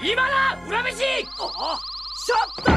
今だ裏飯！あショット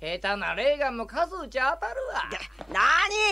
下手なレーガンも数打ち当たるわ。な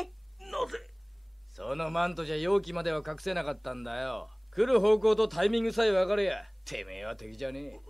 に？なぜ？そのマントじゃ容器までは隠せなかったんだよ。来る方向とタイミングさえ分かれやてめえは敵じゃねえ。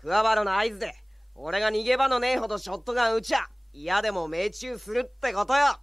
クワバロの合図で俺が逃げ場のねえほどショットガン撃ちゃ嫌でも命中するってことよ。